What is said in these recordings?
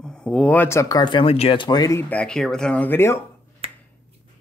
What's up, card family? Jets 180 back here with another video.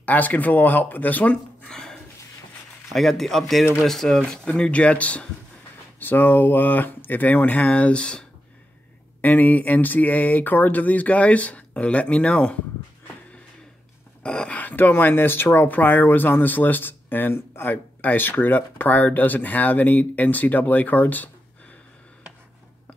Asking for a little help with this one. I got the updated list of the new Jets. So, uh, if anyone has any NCAA cards of these guys, let me know. Uh, don't mind this. Terrelle Pryor was on this list, and I, I screwed up. Pryor doesn't have any NCAA cards.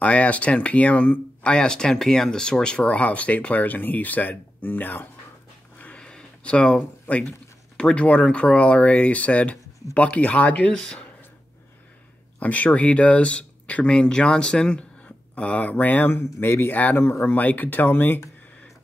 I asked 10 p.m. I asked 10 p.m. the source for Ohio State players, and he said no. So, like, Bridgewater and Crowell already said Bucky Hodges. I'm sure he does. Trumaine Johnson, uh, Ram, maybe Adam or Mike could tell me.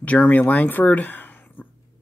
Jeremy Langford,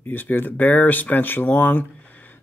used to be with the Bears. Spencer Long.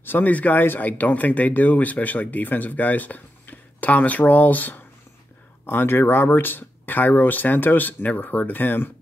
Some of these guys, I don't think they do, especially like defensive guys. Thomas Rawls, Andre Roberts, Cairo Santos, never heard of him.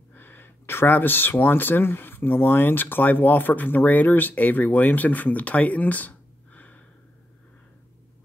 Travis Swanson from the Lions, Clive Walford from the Raiders, Avery Williamson from the Titans.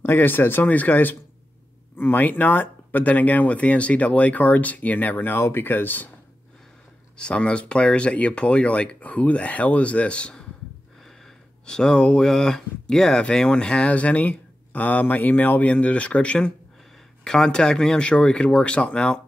Like I said, some of these guys might not, but then again, with the NCAA cards, you never know because some of those players that you pull, you're like, who the hell is this? So, uh, yeah, if anyone has any, uh, my email will be in the description. Contact me. I'm sure we could work something out.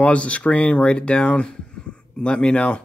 Pause the screen, write it down, let me know.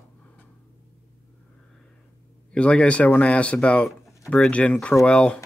Because like I said, when I asked about Bridge and Crowell,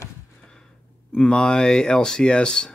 my LCS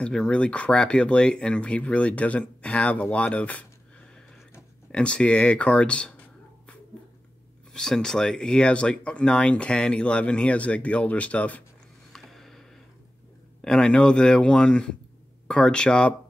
has been really crappy of late, and he really doesn't have a lot of NCAA cards since like he has like 9, 10, 11. He has like the older stuff. And I know the one card shop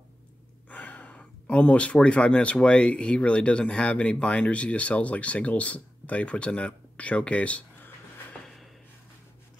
almost 45 minutes away. He really doesn't have any binders. He just sells like singles that he puts in a showcase.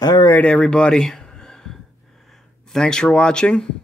All right, everybody. Thanks for watching.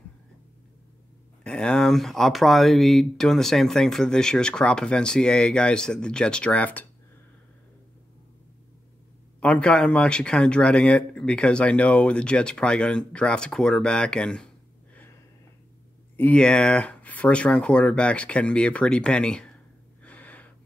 Um, I'll probably be doing the same thing for this year's crop of NCAA guys at the Jets draft. I'm kind, I'm actually kind of dreading it because I know the Jets are probably going to draft a quarterback, and yeah, first round quarterbacks can be a pretty penny.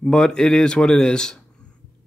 But it is what it is.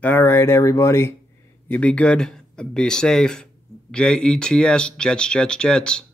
All right, everybody. You be good. Be safe. J E T S, Jets, Jets, Jets.